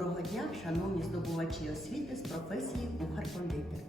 Доброго дня, шановні здобувачі освіти з професії кухар-кондитер.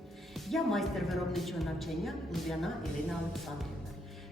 Я майстер виробничого навчання Луб'яна Ірина Олександрівна.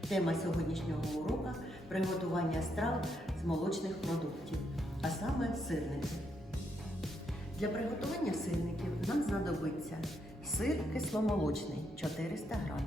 Тема сьогоднішнього уроку приготування страв з молочних продуктів, а саме сирники. Для приготування сирників нам знадобиться сир кисломолочний 400 г,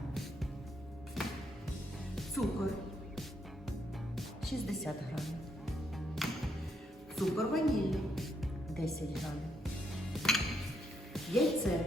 цукор 60 г, цукор ванільний 10 грамів. Яйце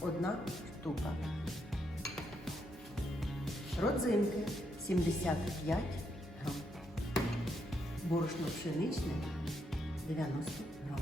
одна штука. Родзинки 75 грам. Борошно пшеничне 90 грам.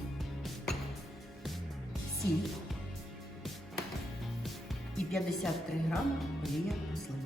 Сіль і 53 грами олія рослинна.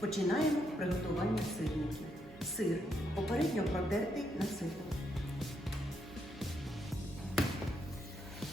Починаємо приготування сирників. Сир попередньо продертий на сито.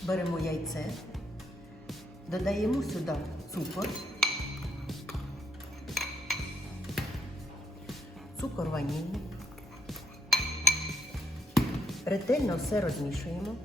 Беремо яйце, додаємо сюди цукор, цукор ванільний. Ретельно все розмішуємо.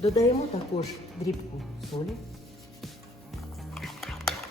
Додаємо також дрібку солі.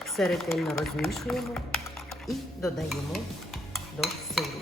Все ретельно розмішуємо і додаємо до сиру.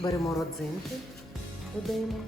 Беремо родзинки, додаємо.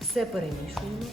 Все перемішуємо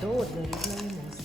до однорідної маси.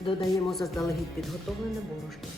Додаємо заздалегідь підготовлене борошно.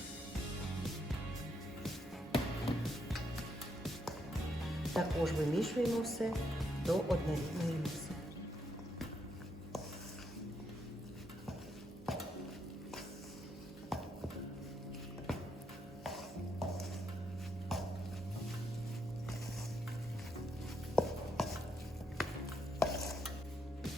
Також вимішуємо все до однорідної маси.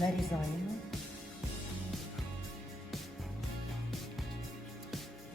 Нарізаємо.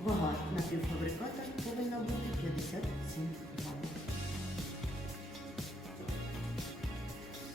Вага напівфабриката повинна бути 57 грамів.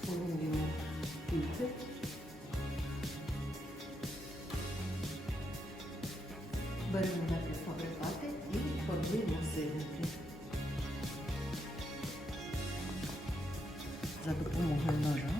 Формуємо кульки. Беремо напівфабрикати і формуємо сирники. За допомогою ножа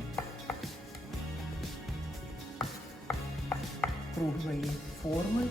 круглої форми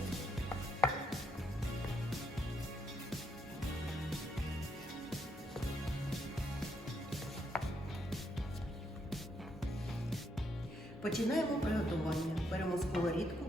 Починаємо приготування. Беремо сковорідку,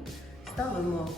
ставимо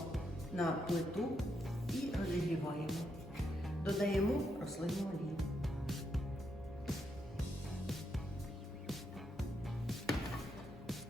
на плиту і розігріваємо. Додаємо рослинну олію.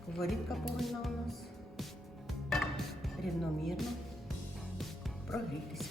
Сковорідка повинна у нас рівномірно прогрітися.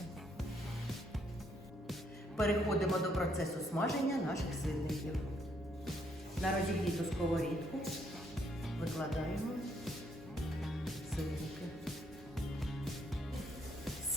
Переходимо до процесу смаження наших сирників. На розігріту сковорідку викладаємо сирники.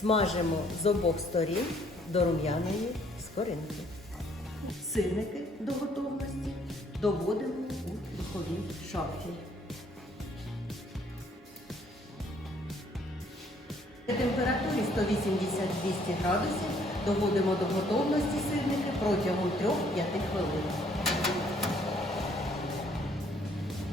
Смажимо з обох сторін до рум'яної скоринки. Сирники до готовності доводимо у духовій шафі. При температурі 180-200 градусів доводимо до готовності сирники протягом 3-5 хвилин.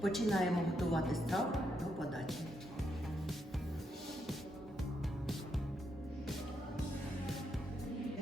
Починаємо готувати страву до подачі.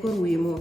Коруємо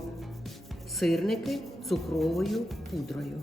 сирники цукровою пудрою.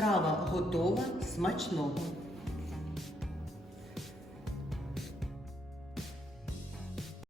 Страва готова смачного.